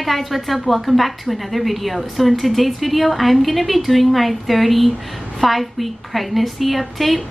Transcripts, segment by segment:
Hi guys, what's up? Welcome back to another video. So in today's video, I'm to be doing my 35 week pregnancy update.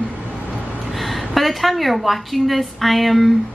By the time you're watching this, I am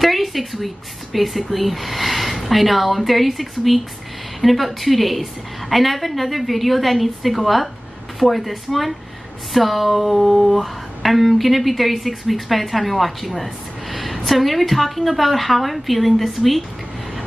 36 weeks basically. I know, I'm 36 weeks in about two days. And I have another video that needs to go up for this one. So I'm to be 36 weeks by the time you're watching this. So I'm to be talking about how I'm feeling this week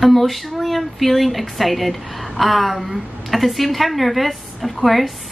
emotionally i'm feeling excited. Um, at the same time nervous of course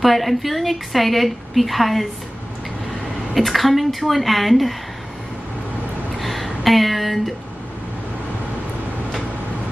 but i'm feeling excited because it's coming to an end. And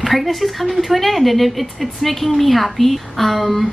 pregnancy is coming to an end and it, it's it's making me happy. Um,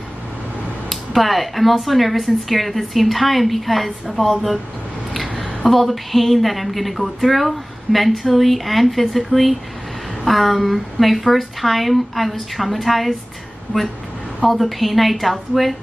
but i'm also nervous and scared at the same time because of all the of all the pain that i'm gonna go through mentally and physically um, my first time I was traumatized with all the pain I dealt with.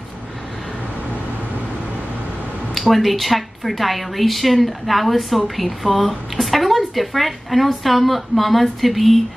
When they checked for dilation that was so painful. Everyone's different. I know some mamas to be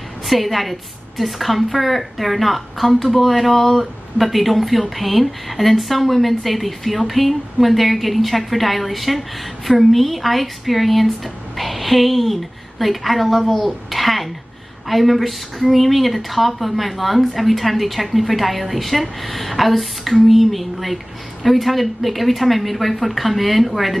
say that it's discomfort they're not comfortable at all but they don't feel pain. And then some women say they feel pain when they're getting checked for dilation. For me i experienced pain like at a level 10 I remember screaming at the top of my lungs every time they checked me for dilation. I was screaming like every time like every time my midwife would come in or the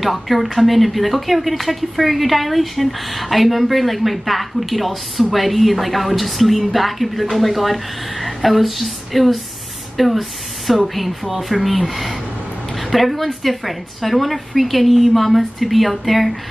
doctor would come in and be like okay we're gonna check you for your dilation. I remember like my back would get all sweaty and like I would just lean back and be like oh my god. I was just it was it was so painful for me. But everyone's different so I don't want to freak any mamas to be out there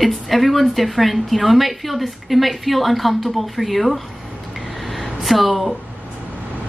it's everyone's different you know it might feel this it might feel uncomfortable for you. So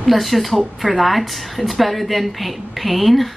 let's just hope for that. It's better than pain, pain.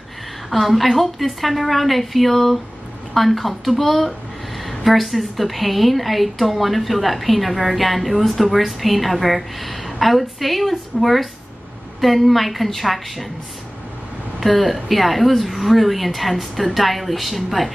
Um, I hope this time around I feel uncomfortable versus the pain. I don't want to feel that pain ever again. It was the worst pain ever. I would say it was worse than my contractions. The yeah it was really intense the dilation but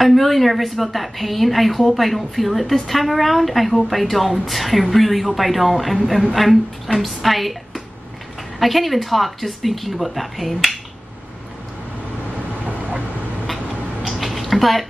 I'm really nervous about that pain. I hope I don't feel it this time around. I hope I don't. I really hope I don't. I'm, I'm, I'm, I'm I, I can't even talk just thinking about that pain. But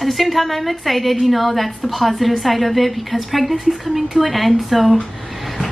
at the same time, I'm excited, you know, that's the positive side of it because pregnancy's coming to an end. So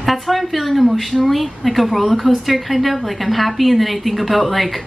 that's how I'm feeling emotionally, like a roller coaster kind of. Like I'm happy and then I think about like,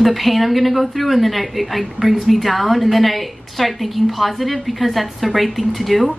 the pain I'm gonna go through and then I, it, it brings me down and then I start thinking positive because that's the right thing to do.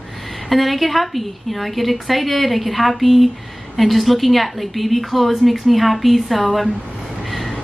And then I get happy you know I get excited I get happy and just looking at like baby clothes makes me happy so I'm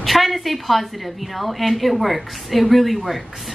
trying to stay positive you know and it works it really works.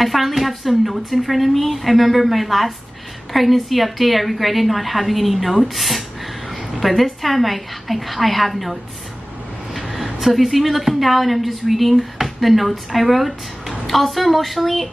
I finally have some notes in front of me. I remember my last pregnancy update I regretted not having any notes but this time I, I, I have notes so if you see me looking down, I'm just reading the notes I wrote. Also emotionally,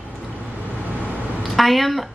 I am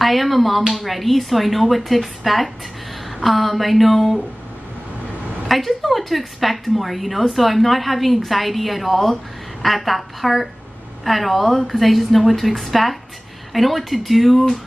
I am a mom already, so I know what to expect. Um, I know I just know what to expect more, you know, so I'm not having anxiety at all at that part at all because I just know what to expect. I know what to do.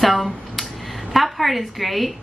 So that part is great.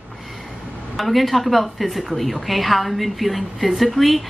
Going to talk about physically, okay? How I've been feeling physically.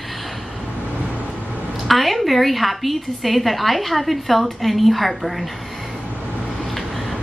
I am very happy to say that I haven't felt any heartburn.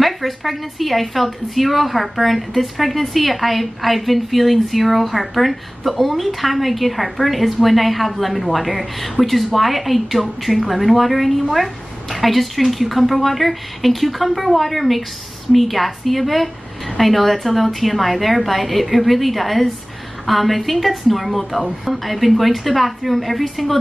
My first pregnancy, I felt zero heartburn. This pregnancy, I've, I've been feeling zero heartburn. The only time I get heartburn is when I have lemon water, which is why I don't drink lemon water anymore. I just drink cucumber water, and cucumber water makes me gassy a bit. I know that's a little TMI there, but it, it really does. Um, I think that's normal though. I've been going to the bathroom every single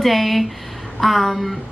day. Um,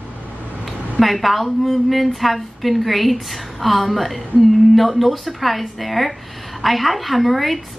my bowel movements have been great. Um, no, no surprise there. I had hemorrhoids.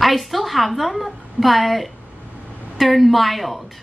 I still have them, but they're mild.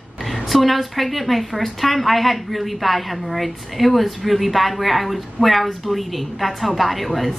So when I was pregnant my first time, I had really bad hemorrhoids. It was really bad where I was where I was bleeding. That's how bad it was.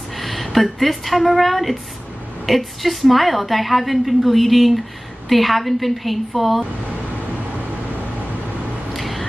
But this time around, it's it's just mild. I haven't been bleeding. They haven't been painful.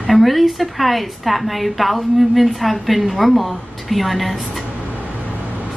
I'm really surprised that my bowel movements have been normal, to be honest.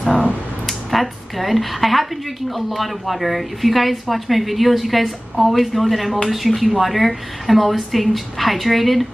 So that's good. I have been drinking a lot of water. If you guys watch my videos you guys always know that i'm always drinking water. I'm always staying hydrated.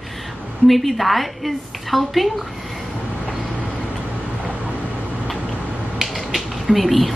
Maybe that is helping? Maybe.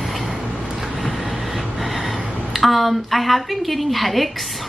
Um i have been getting headaches.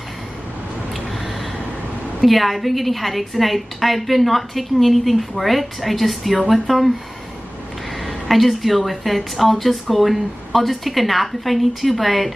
Yeah i've been getting headaches and i i've been not taking anything for it. I just deal with them i just deal with it. I'll just go and i'll just take a nap if i need to but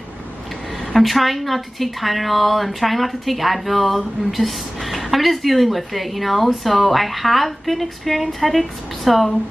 i'm trying not to take tylenol. I'm trying not to take advil. I'm just i'm just dealing with it you know? So i have been experiencing headaches so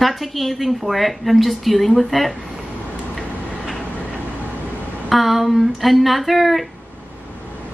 not taking anything for it. I'm just dealing with it. Um another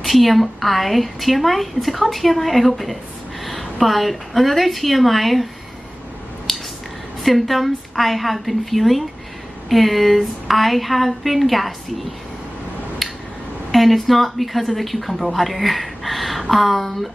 TMI TMI is it called TMI I? Hope it is. But another TMI symptoms I have been feeling is I have been gassy and it's not because of the cucumber water um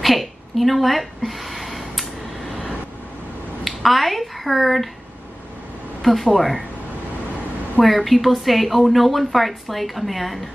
okay you know what I've heard before where people say, oh, no one farts like a man.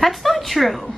That's not true.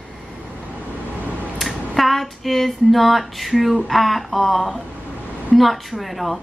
That is not true at all. Not true at all.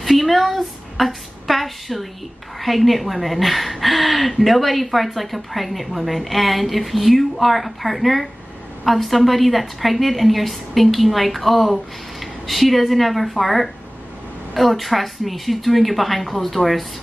Females, especially pregnant women, nobody farts like a pregnant woman. And if you are a partner of somebody that's pregnant and you're thinking like, oh, she doesn't ever fart, oh trust me she's doing it behind closed doors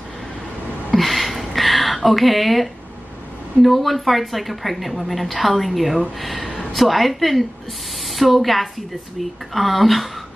okay no one farts like a pregnant woman i'm telling you so i've been so gassy this week um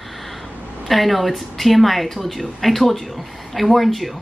i know it's tmi i told you. I told you. I warned you.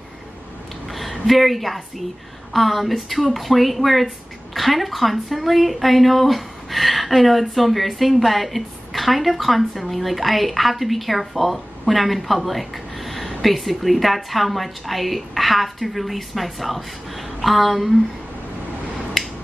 Very gassy. Um it's to a point where it's kind of constantly i know i know it's so embarrassing but it's kind of constantly like i have to be careful when I'm in public basically. That's how much I have to release myself. Um,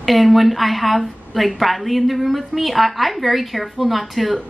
and when I have like Bradley in the room with me I, am very careful not to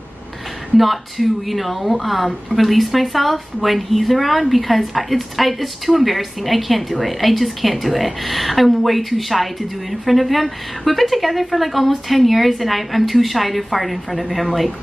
not to you know um, release myself when he's around because I, it's I, it's too embarrassing. I can't do it. I just can't do it. I'm way too shy to do it in front of him. We've been together for like almost 10 years and I, I'm too shy to fart in front of him. Like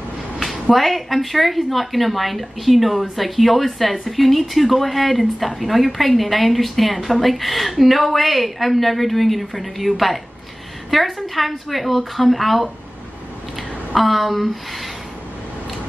what? I'm sure he's not gonna mind. He knows. Like he always says if you need to go ahead and stuff. You know you're pregnant. I understand. So i'm like no way. I'm never doing it in front of you. But there are some times where it will come out um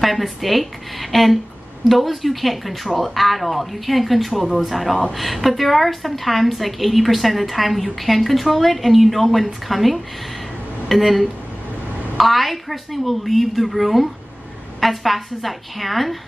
by mistake and those you can't control at all. You can't control those at all. But there are sometimes like 80 percent of the time you can control it and you know when it's coming. And then i personally will leave the room as fast as I can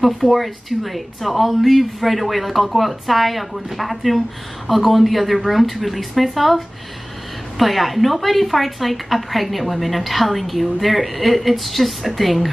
before it's too late. So i'll leave right away. Like i'll go outside i'll go in the bathroom i'll go in the other room to release myself. But yeah nobody farts like a pregnant woman i'm telling you. There it, it's just a thing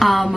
um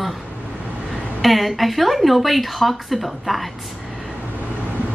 and i feel like nobody talks about that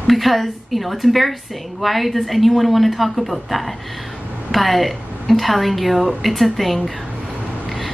because you know it's embarrassing. Why does anyone want to talk about that? But i'm telling you it's a thing.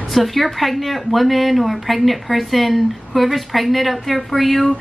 So if you're a pregnant woman or a pregnant person, whoever's pregnant out there for you,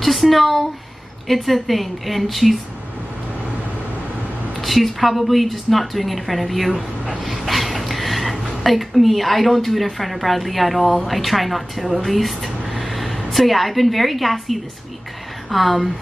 just know it's a thing and she's she's probably just not doing it in front of you. Like me, I don't do it in front of Bradley at all. I try not to at least. So yeah, I've been very gassy this week. Um,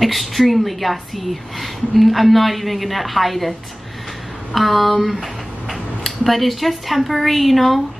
extremely gassy. I'm not even gonna hide it. Um, but it's just temporary you know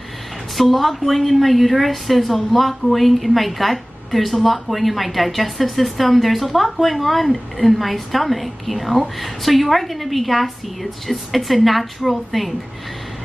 it's a lot going in my uterus there's a lot going in my gut there's a lot going in my digestive system there's a lot going on in my stomach you know so you are to be gassy it's just it's a natural thing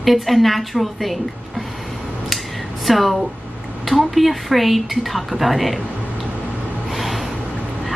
it's a natural thing so don't be afraid to talk about it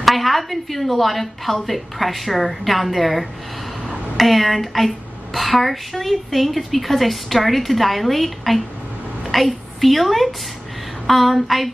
I have been feeling a lot of pelvic pressure down there and I partially think it's because I started to dilate. I I feel it. Um, I've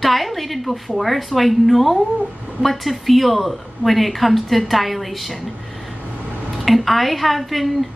dilated before, so I know what to feel when it comes to dilation. And I have been,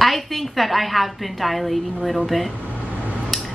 I think that I have been dilating a little bit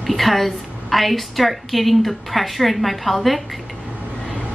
because I start getting the pressure in my pelvic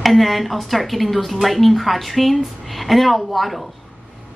and then I'll start getting those lightning crotch pains and then I'll waddle.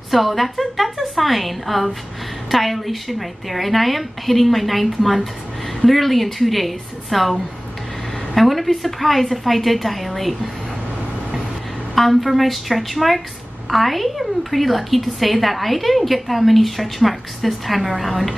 So that's a that's a sign of dilation right there and I am hitting my ninth month literally in two days. So I wouldn't be surprised if I did dilate. Um, for my stretch marks I am pretty lucky to say that I didn't get that many stretch marks this time around.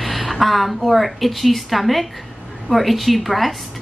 Um, or itchy stomach or itchy breast.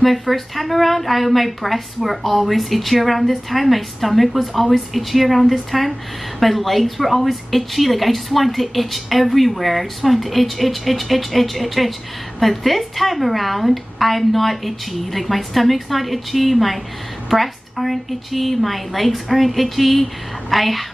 My first time around I my breasts were always itchy around this time. My stomach was always itchy around this time. My legs were always itchy. Like I just wanted to itch everywhere. I just wanted to itch itch itch itch itch itch itch. But this time around I'm not itchy. Like my stomach's not itchy. My breasts aren't itchy my legs aren't itchy. I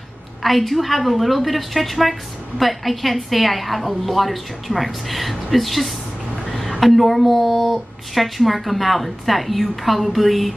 I do have a little bit of stretch marks but I can't say I have a lot of stretch marks. It's just a normal stretch mark amount that you probably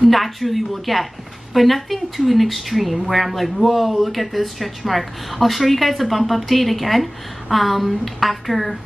naturally will get but nothing to an extreme where I'm like whoa look at this stretch mark. I'll show you guys a bump update again um, after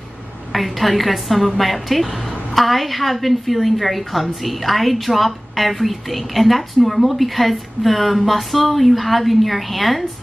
I tell you guys some of my updates I have been feeling very clumsy. I drop everything and that's normal because the muscle you have in your hands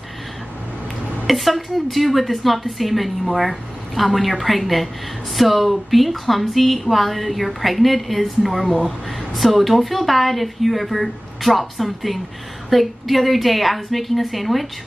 it's something to do with it's not the same anymore um, when you're pregnant. So being clumsy while you're pregnant is normal. So don't feel bad if you ever drop something. Like the other day I was making a sandwich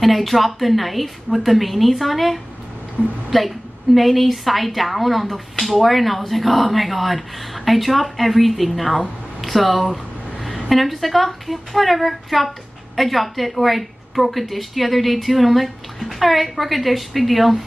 and I dropped the knife with the mayonnaise on it like mayonnaise side down on the and I was like oh my god. I drop everything now. So and I'm just like oh, okay whatever. Dropped I dropped it or I broke a dish the other day too and I'm like all right broke a dish big deal.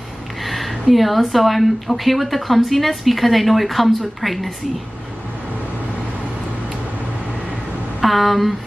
You know so i'm okay with the clumsiness because i know it comes with pregnancy. Um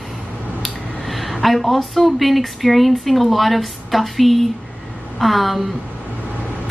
i've also been experiencing a lot of stuffy um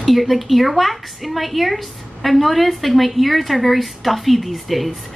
ear like earwax in my ears i've noticed like my ears are very stuffy these days.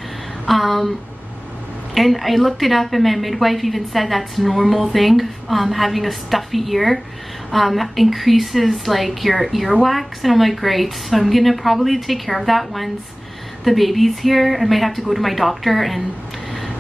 Um and I looked it up and my midwife even said that's a normal thing. Um, having a stuffy ear um, increases like your earwax. And I'm like great. So I'm gonna probably take care of that once the baby's here. I might have to go to my doctor and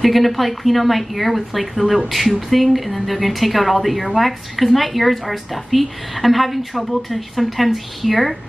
they're gonna probably clean out my ear with like the little tube thing and then they're gonna take out all the earwax because my ears are stuffy. I'm having trouble to sometimes hear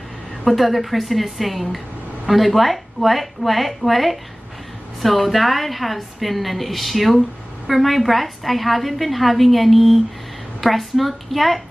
what the other person is saying. I'm like what? What? What? What? So that has been an issue for my breast. I haven't been having any breast milk yet.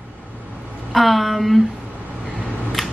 Um,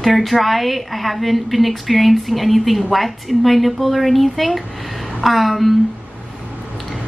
they're dry. I haven't been experiencing anything wet in my nipple or anything. Um,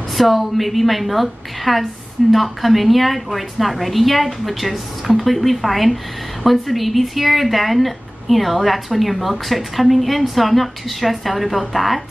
so maybe my milk has not come in yet or it's not ready yet, which is completely fine. Once the baby's here, then, you know, that's when your milk starts coming in. So I'm not too stressed out about that.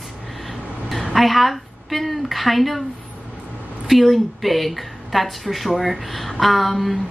I have been kind of feeling big, that's for sure. Um,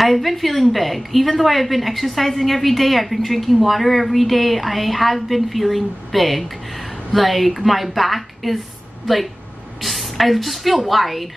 I've been feeling big. Even though I've been exercising every day, I've been drinking water every day, I have been feeling big. Like my back is like, just, I just feel wide.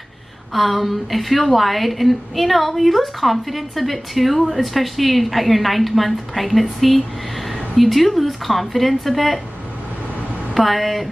Um, I feel wide and you know, you lose confidence a bit too, especially at your ninth month pregnancy. You do lose confidence a bit, but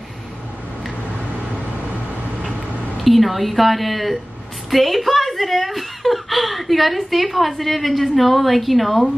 you know, you gotta stay positive. you gotta stay positive and just know like, you know,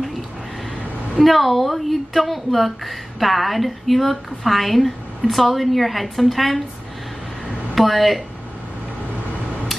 no, you don't look bad. You look fine. It's all in your head sometimes. But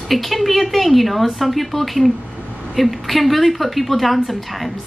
it can be a thing, you know. Some people can, it can really put people down sometimes.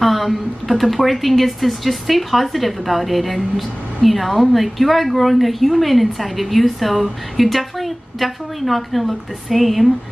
Um, but the important thing is to just stay positive about it and you know like you are growing a human inside of you so you're definitely definitely not gonna look the same.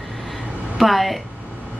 But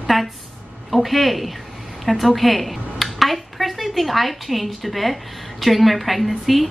that's okay. That's okay. I personally think i've changed a bit during my pregnancy.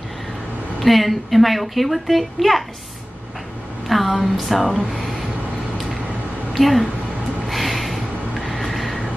And am i okay with it? Yes. Um so yeah.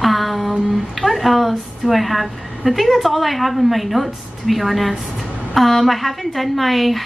Um what else do i have? I think that's all i have in my notes to be honest. Um, I haven't done my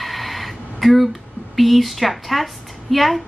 group B strep test yet.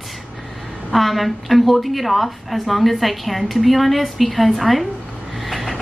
Um, I'm, I'm holding it off as long as I can to be honest because I'm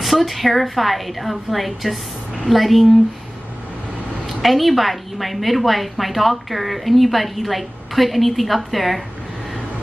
so terrified of like just letting anybody my midwife my doctor anybody like put anything up there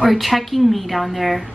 or checking me down there.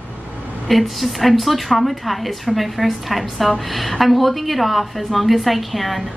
It's just i'm so traumatized for my first time so i'm holding it off as long as i can.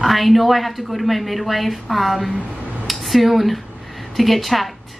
I know i have to go to my midwife um, soon to get checked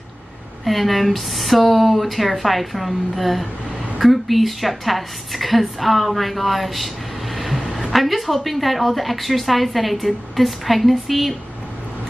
and i'm so terrified from the group b strep test because oh my gosh. I'm just hoping that all the exercise that i did this pregnancy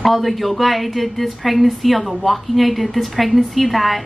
all the yoga i did this pregnancy all the walking i did this pregnancy that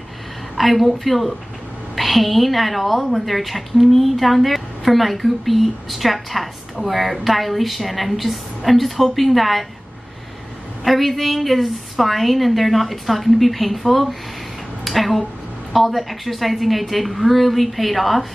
i won't feel pain at all when they're checking me down there for my group B strep test or dilation. I'm just I'm just hoping that everything is fine and they're not it's not going to be painful. I hope all that exercising I did really paid off.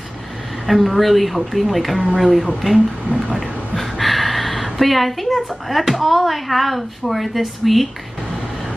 I'm really hoping, like I'm really hoping. Oh my god. but yeah, I think that's that's all I have for this week.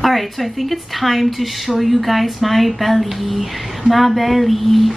Alright, so I think it's time to show you guys my belly. My belly.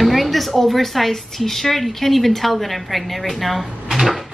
I'm wearing this oversized t-shirt. You can't even tell that I'm pregnant right now.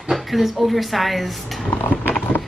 Because it's oversized.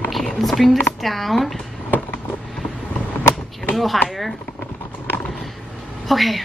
Okay, let's bring this down. Okay, a little higher. Okay.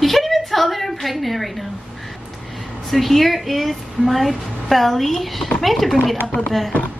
You can't even tell that I'm pregnant right now. So here is my belly. I might have to bring it up a bit.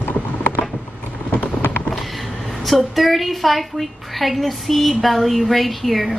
So 35 week pregnancy belly right here.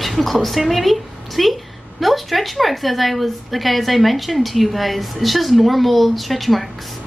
Should closer maybe? See? No stretch marks as I was, like as I mentioned to you guys. It's just normal stretch marks.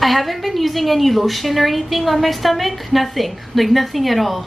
I haven't been using any lotion or anything on my stomach. Nothing. Like nothing at all.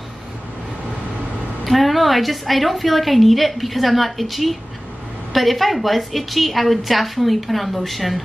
I don't know. I just, I don't feel like I need it because I'm not itchy. But if I was itchy, I would definitely put on lotion.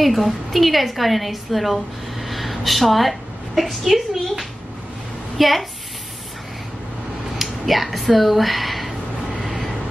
There you go. I think you guys got a nice little shot. Excuse me. Yes. Yeah, so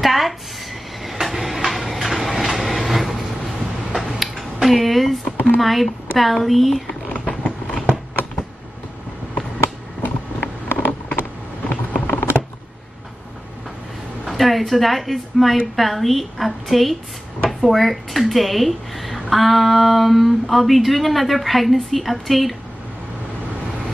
that is my belly Alright, so that is my belly update for today. Um, I'll be doing another pregnancy update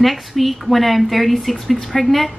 next week when I'm 36 weeks pregnant.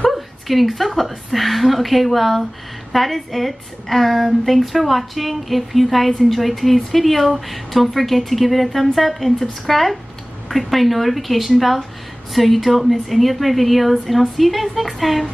Whew, it's getting so close. okay, well, that is it. Um, thanks for watching. If you guys enjoyed today's video, don't forget to give it a thumbs up and subscribe. Click my notification bell so you don't miss any of my videos and I'll see you guys next time.